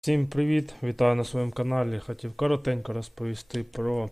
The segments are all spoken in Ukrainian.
Всім привіт! Вітаю на своєму каналі. Хотів коротенько розповісти про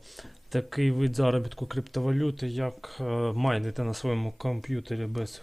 такий вид заробітку криптовалюти, як е, майнити на своєму комп'ютері без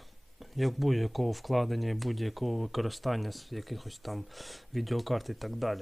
як будь-якого вкладення і будь-якого використання з якихось там відеокарт і так далі.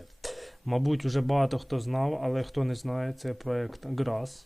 Мабуть, вже багато хто знав, але хто не знає, це проект Grass.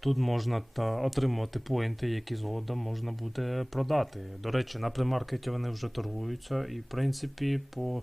Тут можна та отримувати поінти, які згодом можна буде продати. До речі, на премаркеті вони вже торгуються, і в принципі по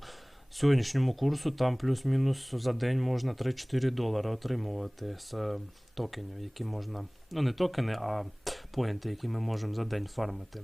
сьогоднішньому курсу там плюс-мінус за день можна 3-4 долари отримувати з е, токенів, які можна. Ну, не токени, а поінти, які ми можемо за день фармити.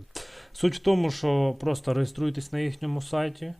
Суть в тому, що просто реєструйтесь на їхньому сайті.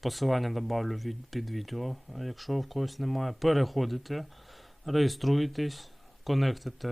Посилання добавлю від, під відео, якщо в когось немає. Переходите, реєструєтесь, конектите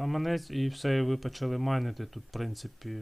аманець і все, і ви почали майнити. Тут, в принципі,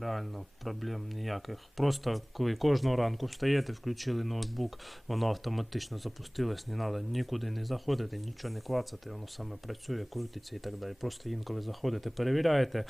реально проблем ніяких. Просто коли кожного ранку встаєте, включили ноутбук, воно автоматично запустилось, не треба нікуди не заходити, нічого не клацати, воно саме працює, крутиться і так далі. Просто інколи заходите, перевіряєте,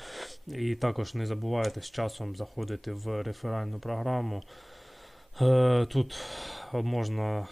і також не забувайте з часом заходити в реферальну програму. Е, Тут можна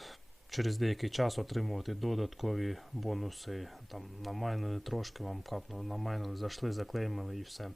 через деякий час отримувати додаткові бонуси. Там намайнили трошки, вам капнули, намайнили, зайшли, заклеймили і все.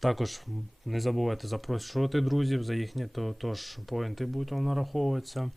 Також не забувайте запрошувати друзів за їхні, то, тож поінти будуть вам нараховуватися.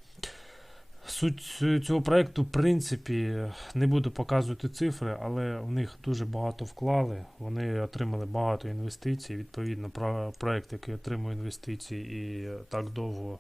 Суть цього проєкту, в принципі, не буду показувати цифри, але в них дуже багато вклали. Вони отримали багато інвестицій. Відповідно, про проєкт, який отримує інвестиції і е, так довго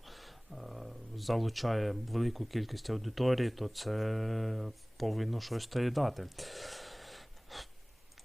залучає велику кількість аудиторії, то це повинно щось та й дати.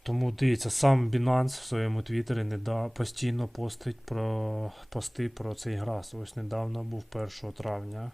Тому дивіться, сам Binance в своєму твіттері не да, постійно постить про пости про цей грас. Ось недавно був 1 травня.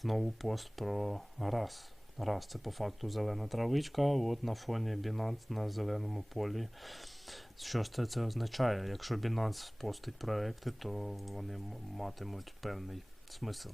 Знову пост про грас. Грас це по факту зелена травичка, от на фоні Binance на зеленому полі. Що ж це, це означає? Якщо Binance постить проекти, то вони матимуть певний смисл.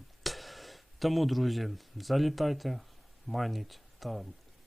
Тому, друзі, залітайте, майніть та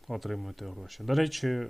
отримуйте гроші. До речі,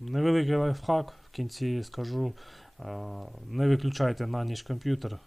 невеликий лайфхак в кінці скажу. А, Не виключайте на ніч комп'ютер,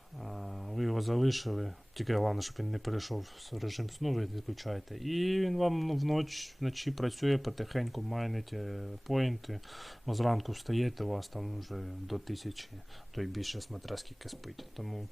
ви його залишили. Тільки головне, щоб він не перейшов в режим сну, ви виключайте. І він вам ну, вноч, вночі працює, потихеньку майнить е, поінти. Зранку встаєте, у вас там вже до тисячі, то й більше смотря скільки спить. Тому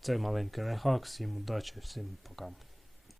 це маленький лайфхак. Всім удачі, всім пока.